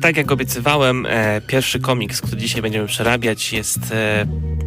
tak jak obiecywałem, e, pierwszy komiks, który dzisiaj będziemy przerabiać, jest e,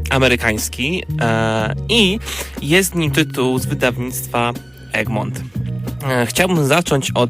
amerykański e, i jest nim tytuł z wydawnictwa Egmont. E, chciałbym zacząć od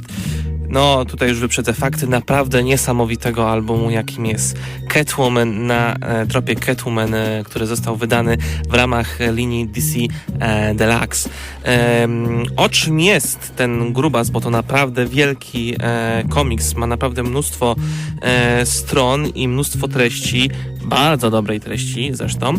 no tutaj już wyprzedzę fakty, naprawdę niesamowitego albumu, jakim jest Catwoman na e, tropie Catwoman, e, który został wydany w ramach linii DC e, Deluxe. E, o czym jest ten grubas, bo to naprawdę wielki e, komiks, ma naprawdę mnóstwo e, stron i mnóstwo treści, bardzo dobrej treści zresztą.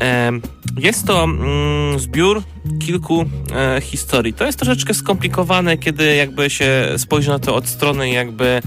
E, jest to mm, zbiór kilku e, historii. To jest troszeczkę skomplikowane, kiedy jakby się spojrzy na to od strony jakby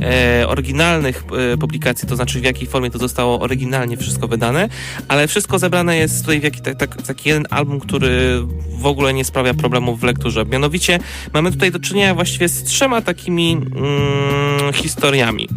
e, oryginalnych e, publikacji, to znaczy w jakiej formie to zostało oryginalnie wszystko wydane, ale wszystko zebrane jest tutaj w jaki, tak, tak, taki jeden album, który w ogóle nie sprawia problemów w lekturze. Mianowicie mamy tutaj do czynienia właściwie z trzema takimi mm, historiami.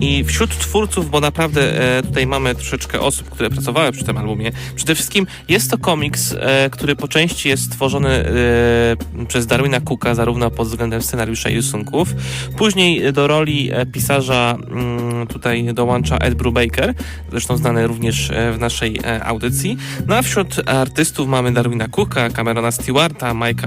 I wśród twórców, bo naprawdę e, tutaj mamy troszeczkę osób, które pracowały przy tym albumie, przede wszystkim jest to komiks, e, który po części jest stworzony e, przez Darwina Cooka, zarówno pod względem scenariusza i rysunków. Później do roli e, pisarza mm, tutaj dołącza Ed Brubaker, zresztą znany również e, w naszej audycji. No a wśród artystów mamy Darwina Cooka, Camerona Stewarta, Mike'a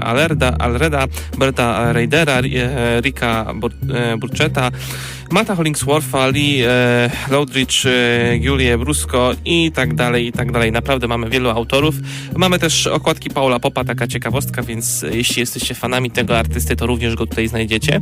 Alerda, Alreda, Berta Raidera, Ricka Bur- Burchetta, Mata Hollingswortha, Lee e, Loudridge, e, Julię Brusco i tak dalej, i tak dalej. Naprawdę mamy wielu autorów. Mamy też okładki Paula Popa, taka ciekawostka, więc e, jeśli jesteście fanami tego artysty, to również go tutaj znajdziecie.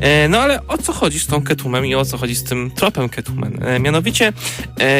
E, no ale o co chodzi z tą Ketumem i o co chodzi z tym tropem Ketumen? E, mianowicie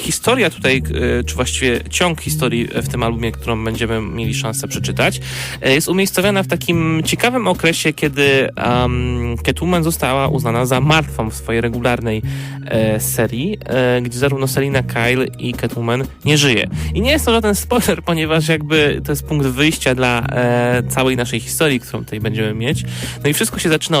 historia tutaj, czy właściwie ciąg historii w tym albumie, którą będziemy mieli szansę przeczytać, jest umiejscowiona w takim ciekawym okresie, kiedy um, Catwoman została uznana za martwą w swojej regularnej e, serii, e, gdzie zarówno Selina Kyle i Catwoman nie żyje. I nie jest to żaden spoiler, ponieważ jakby to jest punkt wyjścia dla e, całej naszej historii, którą tutaj będziemy mieć. No i wszystko się zaczyna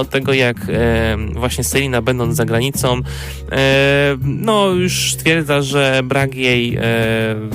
od tego, jak e, właśnie Selina będąc za granicą, e, no już stwierdza, że brak jej, e,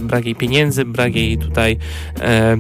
brak jej pieniędzy, brak jej tutaj e,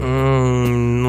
mm,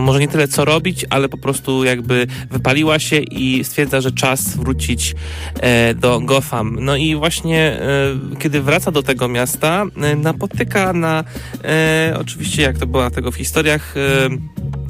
może nie tyle co robić, ale po prostu jakby wypaliła się i stwierdza, że czas wrócić e, do Gotham. No i właśnie e, kiedy wraca do tego miasta, e, napotyka na e, oczywiście jak to była tego w historiach e,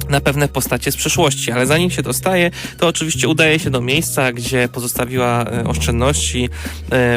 na pewne postacie z przeszłości, ale zanim się dostaje, to oczywiście udaje się do miejsca, gdzie pozostawiła e, oszczędności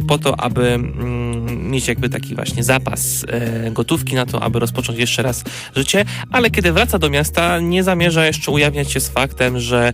po to, aby mm, mieć jakby taki właśnie zapas e, gotówki na to, aby rozpocząć jeszcze raz życie, ale kiedy wraca do miasta, nie zamierza jeszcze ujawniać się z faktem, że,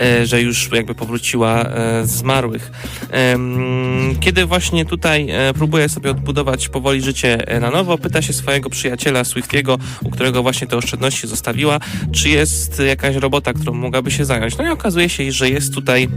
e, że już jakby powróciła e, zmarłych. Kiedy właśnie tutaj próbuje sobie odbudować powoli życie na nowo, pyta się swojego przyjaciela Swiftiego, u którego właśnie te oszczędności zostawiła, czy jest jakaś robota, którą mogłaby się zająć. No i okazuje się, że jest tutaj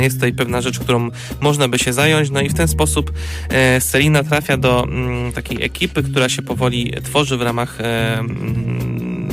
jest tutaj pewna rzecz, którą można by się zająć, no i w ten sposób e, Selina trafia do mm, takiej ekipy, która się powoli tworzy w ramach e, mm,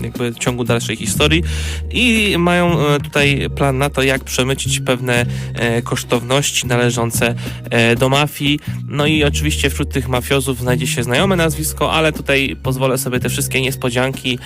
jakby ciągu dalszej historii i mają e, tutaj plan na to, jak przemycić pewne e, kosztowności należące e, do mafii. No i oczywiście wśród tych mafiozów znajdzie się znajome nazwisko, ale tutaj pozwolę sobie te wszystkie niespodzianki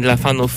dla fanów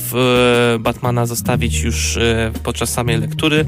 Batmana zostawić już podczas samej lektury.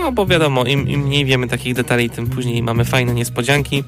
No bo wiadomo, im, im mniej wiemy takich detali, tym później mamy fajne niespodzianki.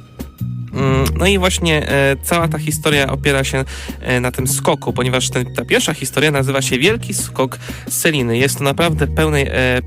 Mm, No i właśnie e, cała ta historia opiera się e, na tym skoku, ponieważ ten, ta pierwsza historia nazywa się Wielki Skok Seliny. Jest to naprawdę pełnej, e,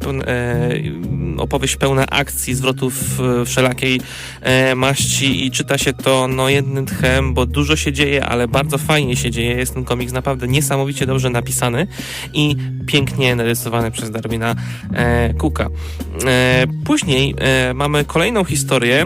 opowieść pełna akcji, zwrotów e, wszelakiej e, maści i czyta się to no jednym tchem, bo dużo się dzieje, ale bardzo fajnie się dzieje. Jest ten komiks naprawdę niesamowicie dobrze napisany i pięknie narysowany przez Darwina e, Cooka. Później mamy kolejną historię,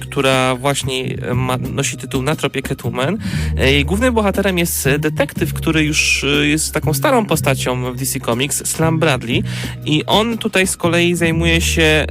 która właśnie ma, nosi tytuł Na tropie Catwoman. Jej głównym bohaterem jest detektyw, który już jest taką starą postacią w DC Comics, Slam Bradley i on tutaj z kolei zajmuje się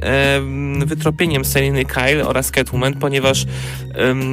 wytropieniem Seliny Kyle oraz Catwoman, ponieważ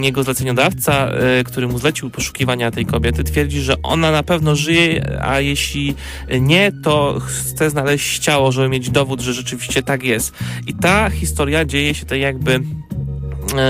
jego zleceniodawca, e, który mu zlecił poszukiwania tej kobiety, twierdzi, że ona na pewno żyje, a jeśli nie, to chce znaleźć ciało, żeby mieć dowód, że rzeczywiście tak jest. I ta historia dzieje się tak jakby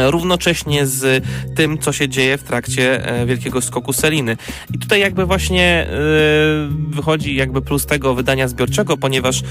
równocześnie z tym, co się dzieje w trakcie e, wielkiego skoku Seliny. I tutaj jakby właśnie e, wychodzi jakby plus tego wydania zbiorczego, ponieważ e,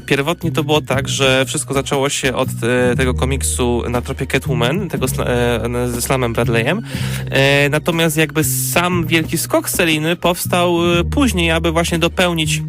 pierwotnie to było tak, że wszystko zaczęło się od e, tego komiksu na tropie Catwoman, tego e, ze Slamem Bradleyem. E, natomiast jakby sam wielki skok Seliny powstał e, później, aby właśnie dopełnić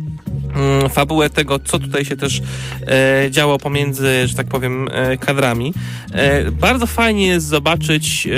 fabułę tego, co tutaj się też e, działo pomiędzy, że tak powiem, e, kadrami. E, bardzo fajnie jest zobaczyć e,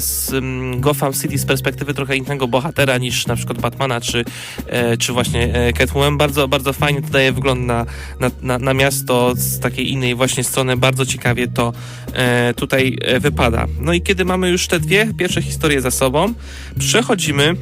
z mm, Gotham City z perspektywy trochę innego bohatera niż na przykład Batmana czy, e, czy właśnie e, Catwoman. Bardzo, bardzo fajnie to daje wygląd na, na, na, na miasto z takiej innej właśnie strony. Bardzo ciekawie to tutaj wypada. No i kiedy mamy już te dwie pierwsze historie za sobą, przechodzimy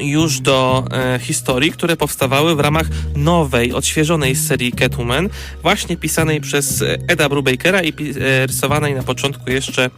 już do e, historii, które powstawały w ramach nowej, odświeżonej serii Catwoman, właśnie pisanej przez Eda Brubakera i e, rysowanej na początku jeszcze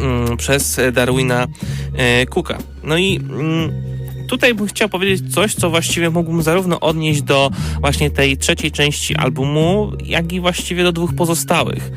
mm, przez Darwina e, Cooka. No i mm, tutaj bym chciał powiedzieć coś, co właściwie mógłbym zarówno odnieść do właśnie tej trzeciej części albumu, jak i właściwie do dwóch pozostałych.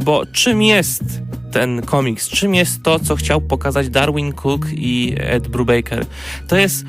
Bo czym jest ten komiks? Czym jest to, co chciał pokazać Darwin Cook i Ed Brubaker? To jest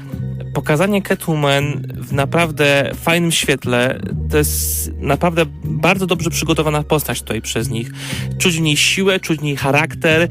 pokazanie Catwoman w naprawdę fajnym świetle. To jest naprawdę bardzo dobrze przygotowana postać tutaj przez nich. Czuć w niej siłę, czuć w niej charakter.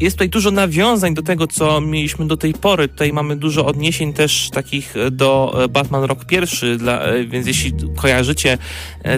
Jest tutaj dużo nawiązań do tego, co mieliśmy do tej pory. Tutaj mamy dużo odniesień też takich e, do e, Batman Rock pierwszy, e, więc jeśli kojarzycie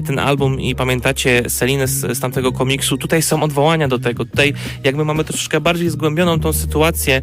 ten album i pamiętacie Selinę z, z tamtego komiksu, tutaj są odwołania do tego. Tutaj jakby mamy troszeczkę bardziej zgłębioną tą sytuację,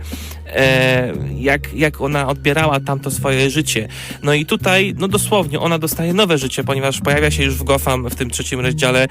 jak, jak ona odbierała tamto swoje życie. No i tutaj, no dosłownie, ona dostaje nowe życie, ponieważ pojawia się już w Gotham w tym trzecim rozdziale,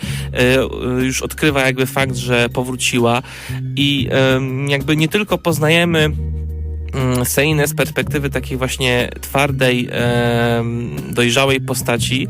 już odkrywa jakby fakt, że powróciła. I jakby nie tylko poznajemy mm, Seinę z perspektywy takiej właśnie twardej, dojrzałej postaci,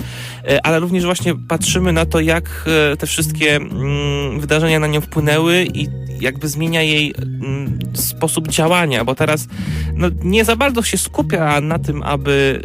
e, ale również właśnie patrzymy na to, jak e, te wszystkie mm, wydarzenia na nią wpłynęły i jakby zmienia jej mm, sposób działania, bo teraz no, nie za bardzo się skupia na tym, aby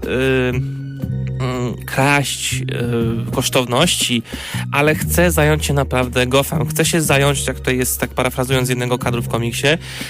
kraść y, kosztowności, ale chce zająć się naprawdę Gotham. Chce się zająć, jak to jest, tak parafrazując jednego kadru w komiksie,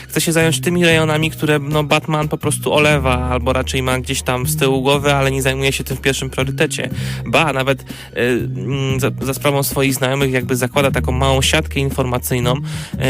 chce się zająć tymi rejonami, które no, Batman po prostu olewa, albo raczej ma gdzieś tam z tyłu głowy, ale nie zajmuje się tym w pierwszym priorytecie. Ba, nawet y, mm, za, za sprawą swoich znajomych jakby zakłada taką małą siatkę informacyjną,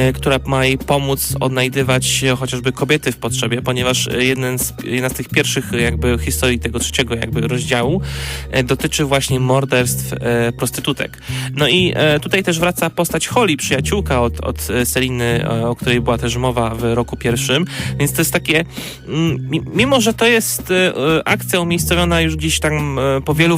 y, która ma jej pomóc odnajdywać e, chociażby kobiety w potrzebie, ponieważ e, jeden z, jedna z tych pierwszych e, jakby historii tego trzeciego jakby rozdziału e, dotyczy właśnie morderstw e, prostytutek. No i e, tutaj też wraca postać Holly, przyjaciółka od, od e, Seliny, e, o której była też mowa w roku pierwszym, więc to jest takie, mm, mi- mimo że to jest e, e, akcja umiejscowiona już gdzieś tam e, po wielu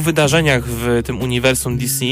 wydarzeniach w tym uniwersum DC,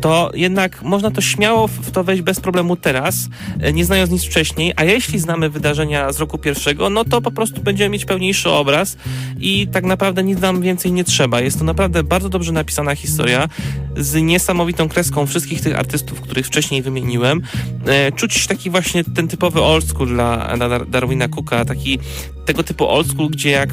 to jednak można to śmiało w to wejść bez problemu teraz, e, nie znając nic wcześniej, a jeśli znamy wydarzenia z roku pierwszego, no to po prostu będziemy mieć pełniejszy obraz i tak naprawdę nic nam więcej nie trzeba. Jest to naprawdę bardzo dobrze napisana historia z niesamowitą kreską wszystkich tych artystów, których wcześniej wymieniłem. E, czuć taki właśnie ten typowy old school dla, dla Dar- Darwina Cooka, taki tego typu old school, gdzie jak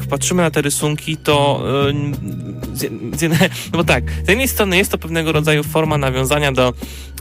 patrzymy na te rysunki, to e, z, jednej, no bo tak, z jednej strony jest to pewnego rodzaju forma nawiązania do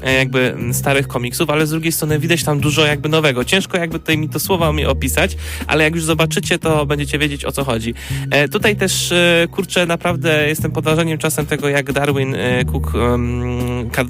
e, jakby starych komiksów, ale z drugiej strony widać tam dużo jakby nowego. Ciężko jakby tutaj mi to słowa mi opisać, ale jak już zobaczycie, to będziecie wiedzieć o co chodzi. E, tutaj też, e, kurczę, naprawdę jestem pod wrażeniem czasem tego, jak Darwin e, Cook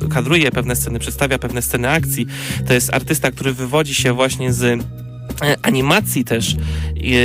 kadruje pewne sceny, przedstawia pewne sceny akcji. To jest artysta, który wywodzi się właśnie z animacji też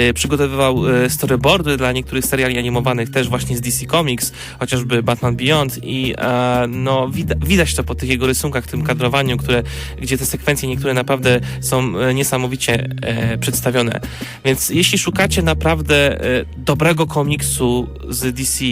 e, przygotowywał e, storyboardy dla niektórych seriali animowanych też właśnie z DC Comics, chociażby Batman Beyond i e, no wida- widać to po tych jego rysunkach, tym kadrowaniu, które, gdzie te sekwencje niektóre naprawdę są e, niesamowicie e, przedstawione. Więc jeśli szukacie naprawdę e, dobrego komiksu z DC,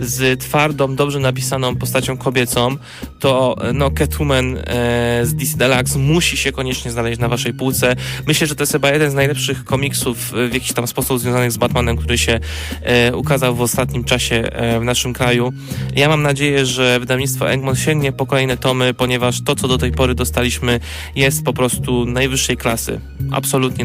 z twardą, dobrze napisaną postacią kobiecą, to e, no Catwoman e, z DC Deluxe musi się koniecznie znaleźć na waszej półce. Myślę, że to jest chyba jeden z najlepszych komiksów e, w jakiś tam sposób związanych z Batmanem, który się e, ukazał w ostatnim czasie e, w naszym kraju. Ja mam nadzieję, że wydawnictwo Egmont sięgnie po kolejne tomy, ponieważ to, co do tej pory dostaliśmy, jest po prostu najwyższej klasy. Absolutnie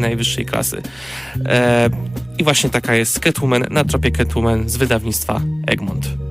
najwyższej klasy. E, I właśnie taka jest Catwoman na tropie Catwoman z wydawnictwa Egmont.